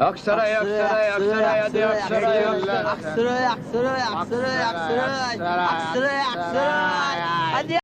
Aksaray, Aksaray, Aksaray, hadi Aksaray, Aksaray. Aksaray, Aksaray, Aksaray, Aksaray, Aksaray, Aksaray. Hadi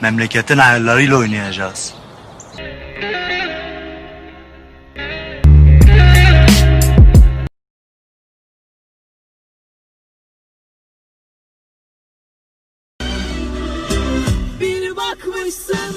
Memleketin ayarlarıyla oynayacağız. Bir bakmışsın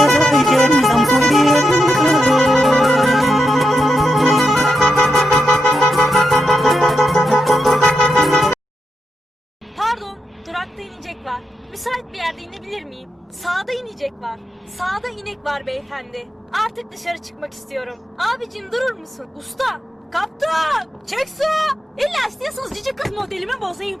Sağda inecek var. Sağda inek var beyefendi. Artık dışarı çıkmak istiyorum. Abicim durur musun? Usta, kaptan, çek su. İlla istiyorsanız cici kız modelimi bozayım.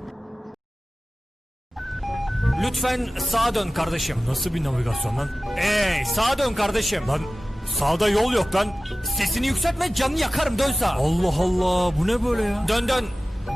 Lütfen sağa dön kardeşim. Nasıl bir navigasyon lan? Ey sağa dön kardeşim. Lan sağda yol yok lan. Sesini yükseltme canını yakarım dön sağa. Allah Allah bu ne böyle ya? Dön dön.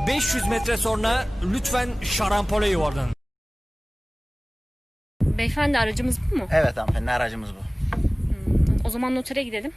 500 metre sonra lütfen şarampole yuvarlan. Beyefendi aracımız bu mu? Evet hanımefendi aracımız bu. O zaman notere gidelim.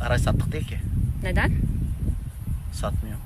Araç sattık değil ki. Neden? Satmıyor.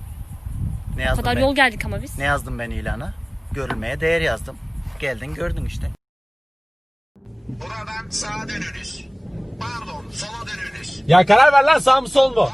Ne O yazdım kadar ben? yol geldik ama biz. Ne yazdım ben ilana? Görülmeye değer yazdım. Geldin gördün işte. Buradan sağa dönünüz. Pardon sola dönünüz. Ya karar ver lan sağ mı sol mu?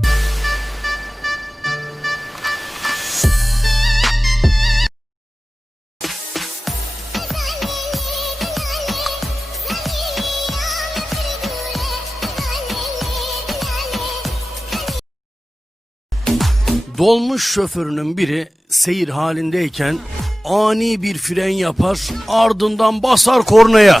Dolmuş şoförünün biri seyir halindeyken ani bir fren yapar ardından basar kornaya.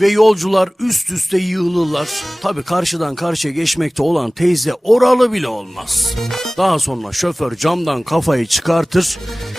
Ve yolcular üst üste yığılırlar. Tabi karşıdan karşıya geçmekte olan teyze oralı bile olmaz. Daha sonra şoför camdan kafayı çıkartır.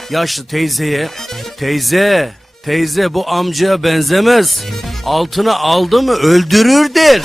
Yaşlı teyzeye teyze teyze bu amcaya benzemez. Altına aldı mı öldürür der.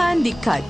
Lütfen dikkat.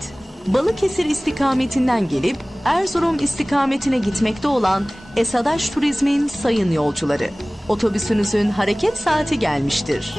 Balıkesir istikametinden gelip Erzurum istikametine gitmekte olan Esadaş Turizm'in sayın yolcuları. Otobüsünüzün hareket saati gelmiştir.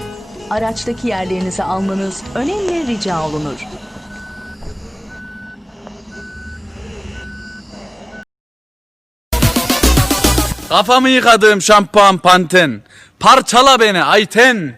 Araçtaki yerlerinizi almanız önemli rica olunur. Kafamı yıkadığım şampuan panten. Parçala beni Ayten.